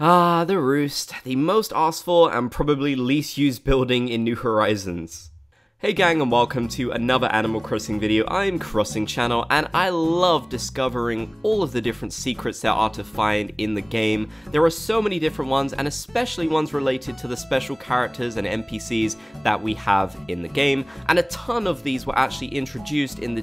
Ah, the Roost, the most for and probably least used building in New Horizons. Hey gang and welcome to another Animal Crossing video, I'm Crossing Channel and I love discovering all of the different secrets there are to find in the game. There are so many different ones and especially ones related to the special characters and NPCs that we have in the game and a ton of these were actually introduced in the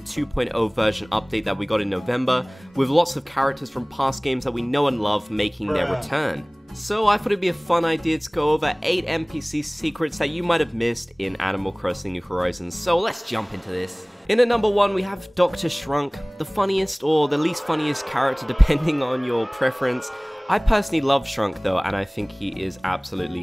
2.0 version update that we got in November with lots of characters from past games that we know and love making their return. So I thought it'd be a fun idea to go over 8 NPC secrets that you might have missed in Animal Crossing New Horizons, so let's jump into this. In at number 1 we have Dr. Shrunk, the funniest or the least funniest character depending on your preference. I personally love Shrunk though, and I think he is absolutely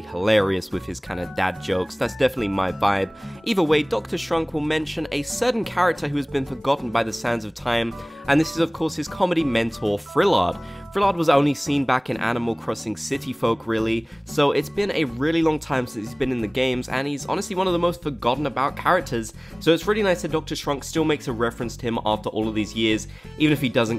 hilarious with his kind of dad jokes. That's definitely my vibe. Either way, Dr. Shrunk will mention a certain character who has been forgotten by the sands of time, and this is of course his comedy mentor, Frillard. Frillard was only seen back in Animal Crossing City Folk really, so it's been a really long time since he's been in the games, and he's honestly one of the most forgotten about characters, so it's really nice that Dr. Shrunk still makes a reference to him after all of these years, even if he doesn't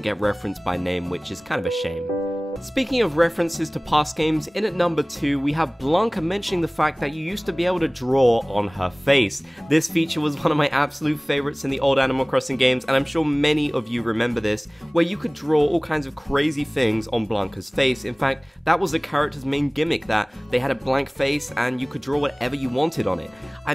get referenced by name, which is kind of a shame. Speaking of references to past games, in at number 2 we have Blanca mentioning the fact that you used to be able to draw on her face. This feature was one of my absolute favorites in the old Animal Crossing games and I'm sure many of you remember this, where you could draw all kinds of crazy things on Blanca's face. In fact, that was the character's main gimmick, that they had a blank face and you could draw whatever you wanted on it. I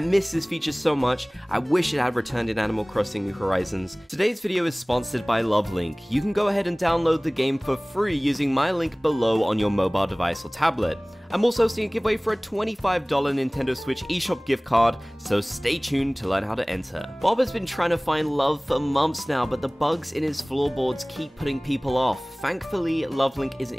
miss this feature so much, I wish it had returned in Animal Crossing New Horizons. Today's video is sponsored by Lovelink. You can go ahead and download the game for free using my link below on your mobile device or tablet. I'm also seeing a giveaway for a $25 Nintendo Switch eShop gift card, so stay tuned to learn how to enter. Bob has been trying to find love for months now, but the bugs in his floorboards keep putting people off. Thankfully, Lovelink is an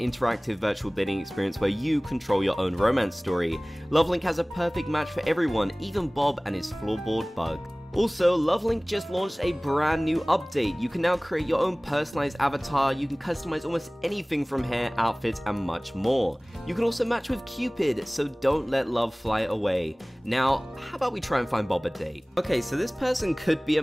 interactive virtual dating experience where you control your own romance story. Lovelink has a perfect match for everyone, even Bob and his floorboard bug. Also, Lovelink just launched a brand new update. You can now create your own personalized avatar, you can customize almost anything from hair, outfits, and much more. You can also match with Cupid, so don't let love fly away. Now, how about we try and find Bob a date? Okay, so this person could be a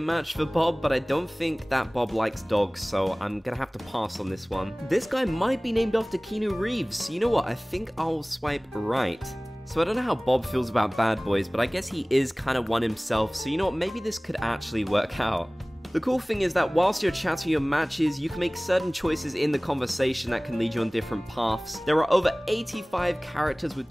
match for Bob, but I don't think that Bob likes dogs, so I'm gonna have to pass on this one. This guy might be named after Keanu Reeves. You know what, I think I'll swipe right. So I don't know how Bob feels about bad boys, but I guess he is kind of one himself, so you know what, maybe this could actually work out. The cool thing is that whilst you're chatting your matches, you can make certain choices in the conversation that can lead you on different paths. There are over 85 characters with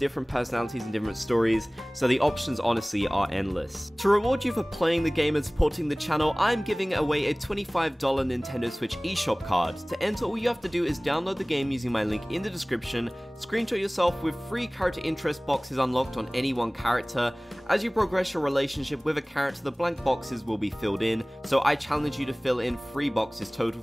different personalities and different stories, so the options honestly are endless. To reward you for playing the game and supporting the channel, I'm giving away a $25 Nintendo Switch eShop card. To enter, all you have to do is download the game using my link in the description, screenshot yourself with free character interest boxes unlocked on any one character. As you progress your relationship with a character, the blank boxes will be filled in, so I challenge you to fill in three boxes total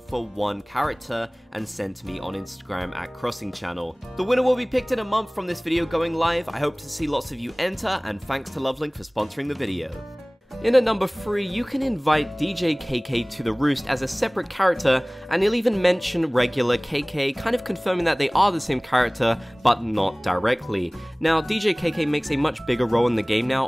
for one character and send to me on Instagram at Crossing Channel. The winner will be picked in a month from this video going live. I hope to see lots of you enter and thanks to Lovelink for sponsoring the video. In at number 3, you can invite DJ KK to the Roost as a separate character, and he'll even mention regular KK, kind of confirming that they are the same character, but not directly. Now, DJ KK makes a much bigger role in the game now,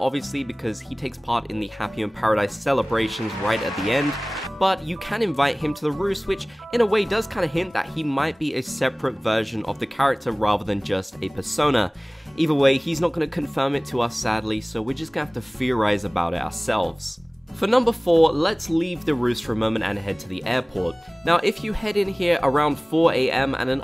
obviously, because he takes part in the Happy Home Paradise celebrations right at the end, but you can invite him to the Roost, which in a way does kind of hint that he might be a separate version of the character rather than just a persona. Either way, he's not going to confirm it to us sadly, so we're just going to have to theorize about it ourselves. For number 4, let's leave the roost for a moment and head to the airport. Now if you head in here around 4am and an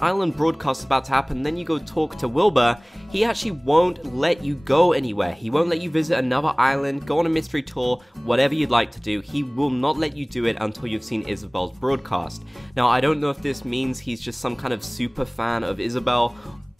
island broadcast is about to happen, then you go talk to Wilbur, he actually won't let you go anywhere. He won't let you visit another island, go on a mystery tour, whatever you'd like to do, he will not let you do it until you've seen Isabelle's broadcast. Now I don't know if this means he's just some kind of super fan of Isabelle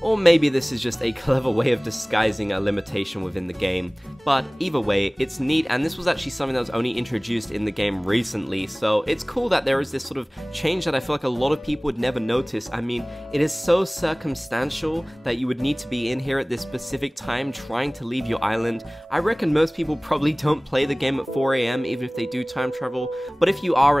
or maybe this is just a clever way of disguising a limitation within the game. But either way, it's neat, and this was actually something that was only introduced in the game recently, so it's cool that there is this sort of change that I feel like a lot of people would never notice. I mean, it is so circumstantial that you would need to be in here at this specific time trying to leave your island. I reckon most people probably don't play the game at 4am even if they do time travel, but if you are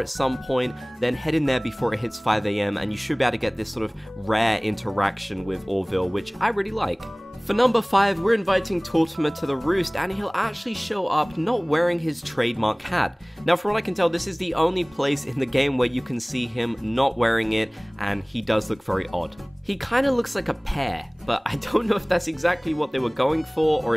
at some point, then head in there before it hits 5am and you should be able to get this sort of rare interaction with Orville which I really like. For number 5, we're inviting Tortimer to the roost, and he'll actually show up not wearing his trademark hat. Now, from what I can tell, this is the only place in the game where you can see him not wearing it, and he does look very odd. He kind of looks like a pear, but I don't know if that's exactly what they were going for, or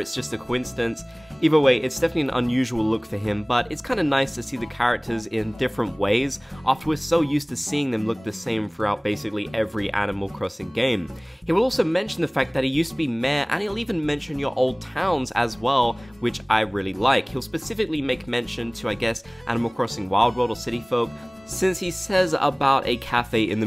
it's just a coincidence. Either way, it's definitely an unusual look for him, but it's kind of nice to see the characters in different ways after we're so used to seeing them look the same throughout basically every Animal Crossing game. He will also mention the fact that he used to be mayor, and he'll even mention your old towns as well, which I really like. He'll specifically make mention to, I guess, Animal Crossing Wild World or City Folk, since he says about a cafe in the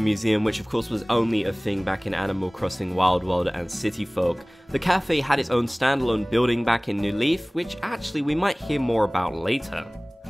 museum, which of course was only a thing back in Animal Crossing Wild World and City Folk. The cafe had its own standalone building back in New Leaf, which actually we might hear more about later.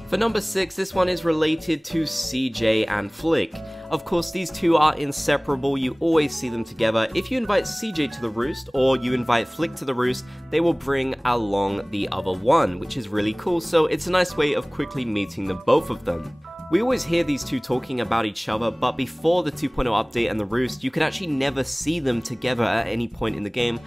For number 6, this one is related to CJ and Flick. Of course, these two are inseparable, you always see them together. If you invite CJ to the roost, or you invite Flick to the roost, they will bring along the other one, which is really cool, so it's a nice way of quickly meeting the both of them. We always hear these two talking about each other, but before the 2.0 update and the Roost, you could actually never see them together at any point in the game,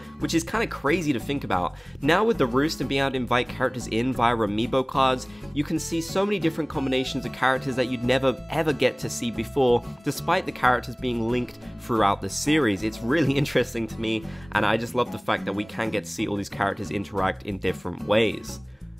which is kind of crazy to think about. Now with the Roost and being able to invite characters in via amiibo cards, you can see so many different combinations of characters that you'd never ever get to see before, despite the characters being linked throughout the series. It's really interesting to me, and I just love the fact that we can get to see all these characters interact in different ways.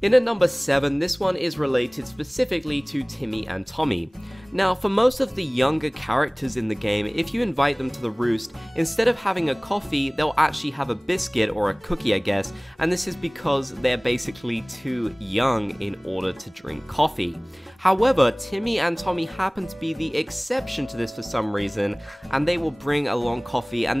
In at number 7, this one is related specifically to Timmy and Tommy. Now, for most of the younger characters in the game, if you invite them to the roost, instead of having a coffee, they'll actually have a biscuit or a cookie, I guess, and this is because they're basically too young in order to drink coffee. However, Timmy and Tommy happen to be the exception to this for some reason, and they will bring along coffee, and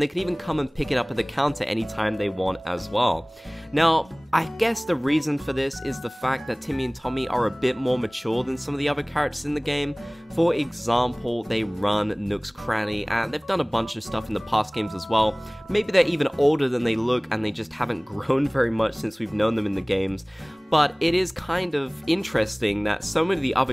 they can even come and pick it up at the counter anytime they want as well. Now, I guess the reason for this is the fact that Timmy and Tommy are a bit more mature than some of the other characters in the game. For example, they run Nook's Cranny, and they've done a bunch of stuff in the past games as well. Maybe they're even older than they look, and they just haven't grown very much since we've known them in the games. But it is kind of interesting that so many of the other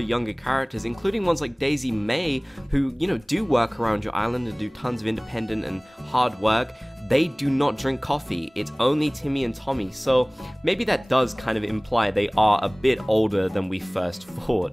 younger characters, including ones like Daisy Mae, who, you know, do work around your island and do tons of independent and hard work, they do not drink coffee. It's only Timmy and Tommy, so maybe that does kind of imply they are a bit older than we first thought.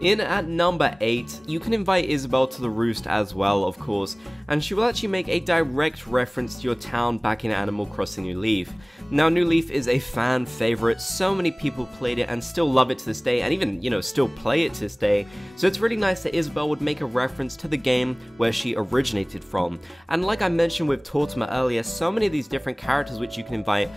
In at number 8, you can invite Isabelle to the roost as well, of course, and she will actually make a direct reference to your town back in Animal Crossing New Leaf. Now, New Leaf is a fan favorite, so many people played it and still love it to this day, and even, you know, still play it to this day, so it's really nice that Isabelle would make a reference to the game where she originated from. And like I mentioned with Tortimer earlier, so many of these different characters which you can invite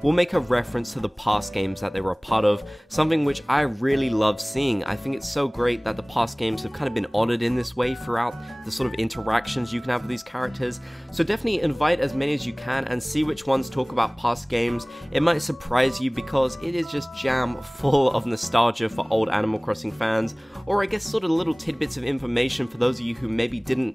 will make a reference to the past games that they were a part of, something which I really love seeing. I think it's so great great that the past games have kind of been honored in this way throughout the sort of interactions you can have with these characters. So definitely invite as many as you can and see which ones talk about past games. It might surprise you because it is just jam full of nostalgia for old Animal Crossing fans, or I guess sort of little tidbits of information for those of you who maybe didn't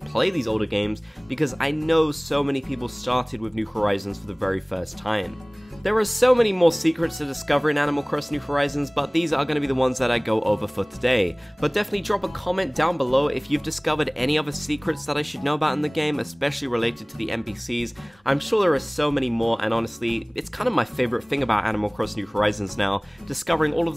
play these older games, because I know so many people started with New Horizons for the very first time. There are so many more secrets to discover in Animal Crossing New Horizons, but these are going to be the ones that I go over for today. But definitely drop a comment down below if you've discovered any other secrets that I should know about in the game, especially related to the NPCs. I'm sure there are so many more, and honestly, it's kind of my favorite thing about Animal Crossing New Horizons now, discovering all of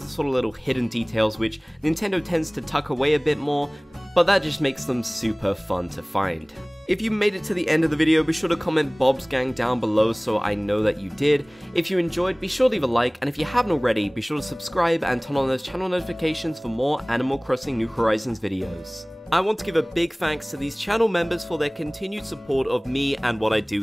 the sort of little hidden details which Nintendo tends to tuck away a bit more, but that just makes them super fun to find. If you made it to the end of the video, be sure to comment Bob's Gang down below so I know that you did. If you enjoyed, be sure to leave a like, and if you haven't already, be sure to subscribe and turn on those channel notifications for more Animal Crossing New Horizons videos. I want to give a big thanks to these channel members for their continued support of me and what I do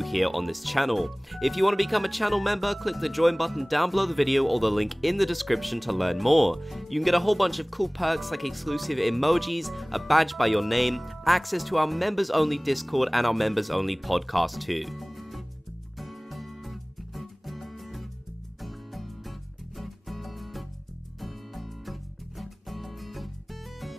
here on this channel. If you want to become a channel member, click the join button down below the video or the link in the description to learn more. You can get a whole bunch of cool perks like exclusive emojis, a badge by your name, access to our members only Discord and our members only podcast too.